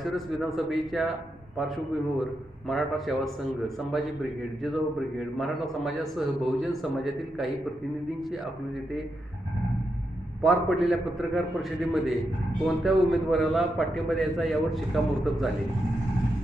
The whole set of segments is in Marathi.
माळशिरस विधानसभेच्या पार्श्वभूमीवर मराठा सेवा संघ संभाजी ब्रिगेड जिजाऊ ब्रिगेड मराठा समाजासह बहुजन समाजातील काही प्रतिनिधींची आपली तिथे पार पडलेल्या पत्रकार परिषदेमध्ये कोणत्या उमेदवाराला पाठिंबा द्यायचा यावर शिक्कामोर्तब झाले.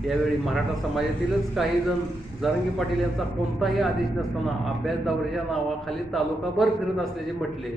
यावेळी मराठा समाजातीलच काही जण जारंगी पाटील यांचा कोणताही आदेश नसताना अभ्यास दौऱ्याच्या नावाखाली तालुकाभर फिरत असल्याचे म्हटले.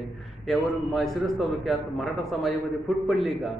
यावर माळशिरस तालुक्यात मराठा समाजामध्ये फूट पडली का?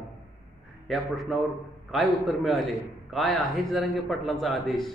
या प्रश्नावर काय उत्तर मिळाले? काय आहे जरांगे पाटलांचा आदेश?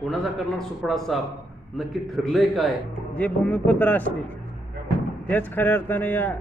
कोणाचा करणार सुपडा साफ नक्की ठरलंय काय? जे भूमिपुत्र असतील तेच खऱ्या अर्थाने या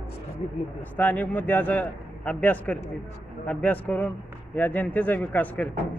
स्थानिक मुद्द्याचा अभ्यास करतील. अभ्यास करून या जनतेचा विकास करतील.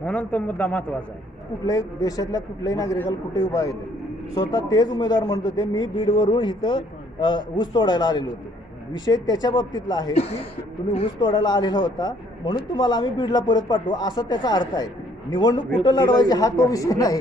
म्हणून तो मुद्दा महत्त्वाचा आहे. कुठल्याही देशातल्या कुठल्याही नागरिकाला कुठे उभा येतो स्वतः तेच उमेदवार म्हणत होते. मी बीडवरून इथं ऊस तोडायला आलेलो होतो. विषय त्याच्या बाबतीतला आहे की तुम्ही ऊस तोडायला आलेला होता. म्हणून तुम्हाला आम्ही बीडला परत पाठवू असा त्याचा अर्थ आहे. निवडणूक कुठं लढवायची हा तो विषय नाही.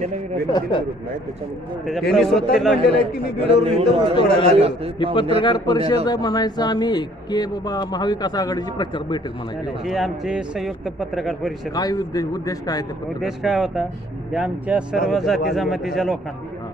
त्यांनी स्वतः म्हणलेलं आहे की मी बीडवरून इथं. ही पत्रकार परिषद म्हणायचं आम्ही की बाबा महाविकास आघाडीची प्रचार बैठक म्हणायची. ही आमची संयुक्त पत्रकार परिषद. काय उद्देश उद्देश काय उद्देश काय होता? की आमच्या सर्व जाती जमातीच्या लोकांना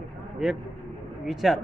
एक विचार.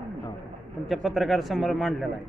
तुमच्या पत्रकार समोर मांडलेला आहे.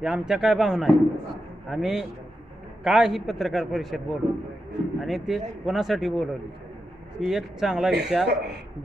की आमच्या काय भावना आहे आम्ही का ही पत्रकार परिषद बोलवली आणि ते कोणासाठी बोलवली? ही एक चांगला विचार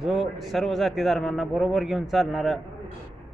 जो सर्व जाती धर्मांना बरोबर घेऊन चालणारा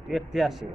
व्यक्ती असेल.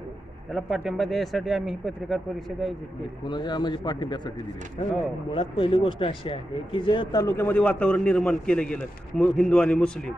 त्याला पाठिंबा द्यायसाठी आम्ही ही पत्रकार परिषद आयोजित केली. कुणाच्या म्हणजे पाठिंब्यासाठी दिली हो. मुळात पहिली गोष्ट अशी आहे की जे तालुक्यामध्ये वातावरण निर्माण केलं गेलं मु हिंदू आणि मुस्लिम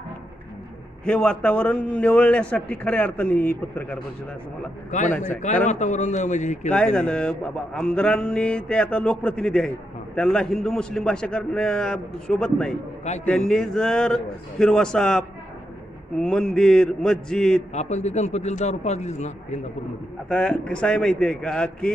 हे वातावरण निवळण्यासाठी खऱ्या अर्थाने ही पत्रकार परिषद आहे असं मला काय म्हणायचं आहे काय कारण वातावरण म्हणजे हे केलं काय त्यांनी? झालं बाबा, आमदारांनी ते आता लोकप्रतिनिधी आहेत. त्यांना हिंदू मुस्लिम भाषा करण्या शोभत नाही काय केलं? त्यांनी जर हिरवा साप मंदिर मस्जिद आपण ते गणपतीला दारू पाजलीच ना इंदापूरमध्ये आता कसं आहे माहिती आहे का की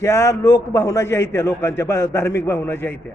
ह्या लोकभावना ज्या आहेत त्या लोकांच्या धार्मिक भावना ज्या आहेत त्या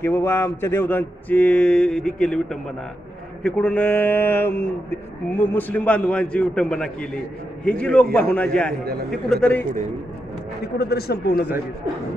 की बाबा आमच्या देवतांची ही केली विटंबना इकडून अं, मु- मुस्लिम बांधवांची विटंबना केली. ही जी लोकभावना जी आहे ती कुठंतरी ती कुठंतरी संपवणं गरजेचं आहे.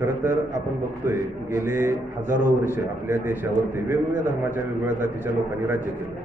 खरं तर आपण बघतोय गेले हजारो वर्ष आपल्या देशावरती वेगवेगळ्या धर्माच्या वेगवेगळ्या जातीच्या लोकांनी राज्य केलं.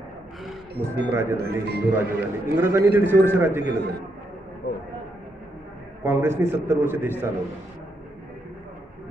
मुस्लिम राज्य झाले हिंदू राज्य झाले इंग्रजांनी दीडशे वर्ष राज्य केलं जाईल काँग्रेसनी सत्तर वर्ष देश चालवला.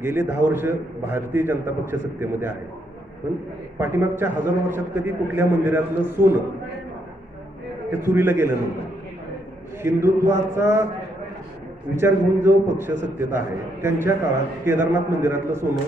गेले दहा वर्ष भारतीय जनता पक्ष सत्तेमध्ये आहे. पाठीमागच्या हजारो वर्षात कधी कुठल्या मंदिरातलं सोनं हे चुरीला गेलं नव्हतं. हिंदुत्वाचा विचार घेऊन जो पक्ष सत्तेत आहे त्यांच्या काळात केदारनाथ मंदिरातलं सोनं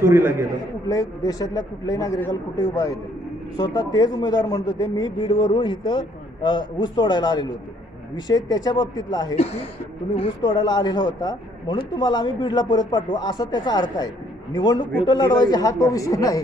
चोरीला गेलं. कुठल्याही देशातल्या कुठल्याही नागरिकाला कुठे उभा येतं स्वतः तेच उमेदवार म्हणत होते मी बीडवरून इथं ऊस तोडायला आलेलो होतो. विषय त्याच्या बाबतीतला आहे की तुम्ही ऊस तोडायला आलेला होता म्हणून तुम्हाला आम्ही बीडला परत पाठवू असा त्याचा अर्थ आहे. निवडणूक कुठं लढवायची हा तो विषय नाही.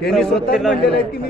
त्यांनी स्वतः म्हणलेलं आहे की मी.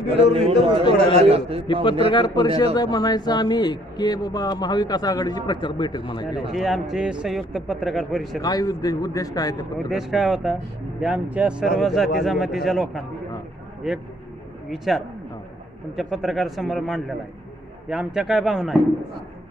ही पत्रकार परिषद म्हणायचं आम्ही की बाबा महाविकास आघाडीची प्रचार बैठक म्हणायची. ही आमची संयुक्त पत्रकार परिषद. काय उद्देश उद्देश काय आहे त्या पत्रकार उद्देश काय होता? की आमच्या सर्व जाती जमातीच्या लोकांना हां, एक विचार. तुमच्या पत्रकार समोर मांडलेला आहे. की आमच्या काय भावना आहे?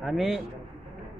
आम्ही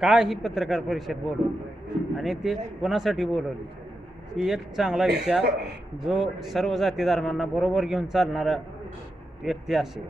का ही पत्रकार परिषद बोलवली? आणि ते कोणासाठी बोलवली? ही एक चांगला विचार जो सर्व जाती धर्मांना बरोबर घेऊन चालणारा व्यक्ती असेल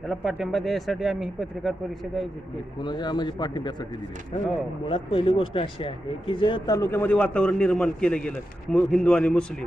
त्याला पाठिंबा द्यायसाठी आम्ही ही पत्रकार परिषद आयोजित कुणाच्या म्हणजे पाठिंब्यासाठी दिली हो. मुळात पहिली गोष्ट अशी आहे की जे तालुक्यामध्ये वातावरण निर्माण केलं गेलं मु हिंदू आणि मुस्लिम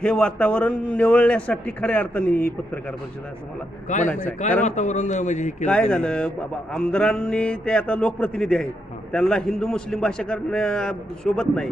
हे वातावरण निवळण्यासाठी खऱ्या अर्थाने ही पत्रकार परिषद आहे असं मला काय म्हणायचं आहे काय कारण वातावरण म्हणजे हे काय? झालं बाबा, आमदारांनी ते आता लोकप्रतिनिधी आहेत. त्यांना हिंदू मुस्लिम भाषा करण्या शोभत नाही?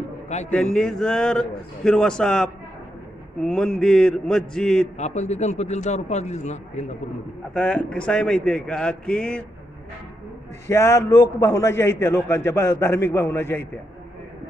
त्यांनी जर हिरवा साप मंदिर मस्जिद आपण ते गणपतीला दारू पाजलीच ना इंदापूरमध्ये आता कसं आहे माहिती आहे का की ह्या लोकभावना ज्या आहेत त्या लोकांच्या बा धार्मिक भावना ज्या आहेत त्या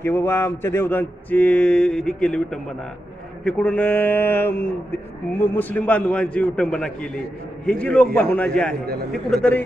की बाबा आमच्या देवतांची ही केली विटंबना मु- मुस्लिम बांधवांची विटंबना केली ही जी लोकभावना जी आहे ती कुठंतरी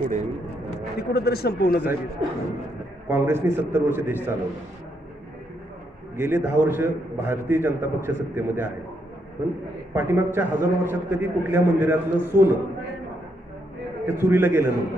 ती कुठंतरी संपवणं आहे. काँग्रेसनी सत्तर वर्ष देश चालवला. गेले दहा वर्ष भारतीय जनता पक्ष सत्तेमध्ये आहे. पण पाठीमागच्या हजारो वर्षात कधी कुठल्या मंदिरातलं सोनं हे चोरीला गेलं नव्हतं.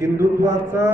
हिंदुत्वाचा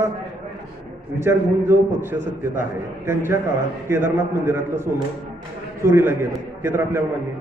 विचार घेऊन जो पक्ष सत्तेत आहे त्यांच्या काळात केदारनाथ मंदिरातलं सोनं चोरीला गेलं. हे तर आपल्याला मान्य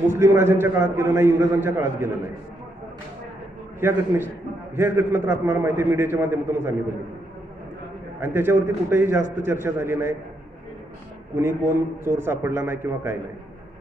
मुस्लिम राजांच्या काळात गेलं नाही इंग्रजांच्या काळात गेलं नाही. ह्या घटने ह्या घटना तर आपल्याला माहिती आहे मीडियाच्या माध्यमातूनच आम्ही बघितलं. आणि त्याच्यावरती कुठेही जास्त चर्चा झाली नाही. कुणी कोण चोर सापडला नाही किंवा काय नाही.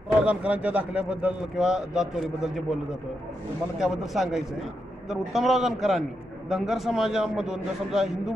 उत्तमराव जानकरांच्या दाखल्याबद्दल किंवा जातचोरीबद्दल जे बोललं जातं मला त्याबद्दल सांगायचं आहे. तर उत्तमराव जानकरांनी धनगर समाजामधून जर समजा हिंदू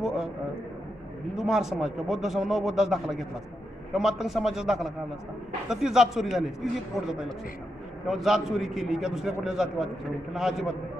हिंदू महार समाज किंवा बौद्ध समाज नवबौद्धाचा दाखला घेतला असता किंवा मातंग समाजाचा दाखला काढला असता तर ती जात चोरी झाली असती. ती कोण जाता लक्षात किंवा जात चोरी केली किंवा दुसऱ्या कुठल्या जातीवाद केला हा अजिबात नाही.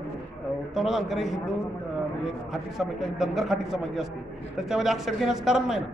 अ, उत्तमराव जानकर हे हिंदू म्हणजे खाटीक समाज किंवा धनगर खाटीक समाज असते त्याच्यामध्ये आक्षेप घेण्याचं कारण नाही ना.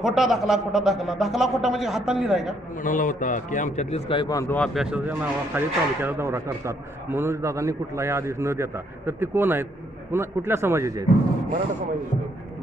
खोटा दाखला खोटा दाखला. दाखला खोटा म्हणजे हाताने लिहिलाय का? म्हणाला होता की आमच्यातलेच काही बांधव अभ्यासाच्या नावाखाली तालुक्याचा दौरा करतात. म्हणून दादांनी कुठलाही आदेश न देता. तर ते कोण आहेत? पुन्हा कुठल्या समाजाचे आहेत? मराठा समाजाचे.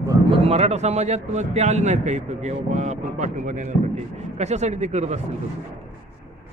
बरं मग मराठा समाजात मग ते आले नाहीत का इथं? की बाबा आपण पाठिंबा देण्यासाठी. कशासाठी ते करत असतील तसं?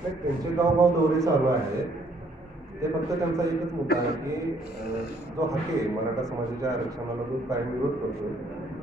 नाही त्यांचे गावगाव दौरे चालू आहे ते फक्त त्यांचा एकच मुद्दा आहे की जो हाके मराठा समाजाच्या आरक्षणाला जो कायम विरोध करतो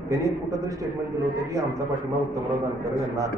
त्यांनी कुठंतरी स्टेटमेंट दिलं होतं की आमचा पाठिंबा उत्तमराव जानकर यांना आहे.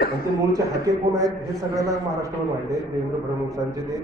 पण ते मूळचे हके कोण आहेत हे सगळ्यांना महाराष्ट्रावर माहिती आहे. देवेंद्र फडणवीसांचे ते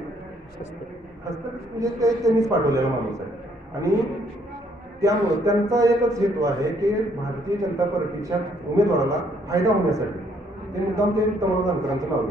हस्तक म्हणजे ते त्यांनीच पाठवलेला माणूस आहे. आणि त्यामुळं त्यांचा एकच हेतू आहे की भारतीय जनता पार्टीच्या उमेदवाराला फायदा होण्यासाठी ते मुद्दाम ते उत्तमराव जानकरांचं नाव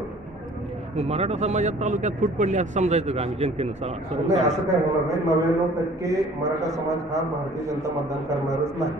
मग मराठा समाजात तालुक्यात फूट पडली असं समजायचं का आम्ही जनतेनं? सा- सर्व नाही असं काय होणार नाही. नव्याण्णव टक्के मराठा समाज हा भारतीय जनता मतदान करणारच नाही.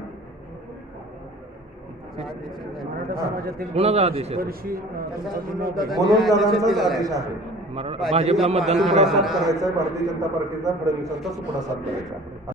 मराठा समाजातील कोणाचा आदेश आहे? बरीचशी, अ, तुमचा म्हणून दादांचाच आदेश आहे. मरा- भाजपला मतदान सुपडा करायचं साफ करायचा. आहे भारतीय जनता पार्टीचा फडणवीसांचा सुपडा साफ करायचा आहे.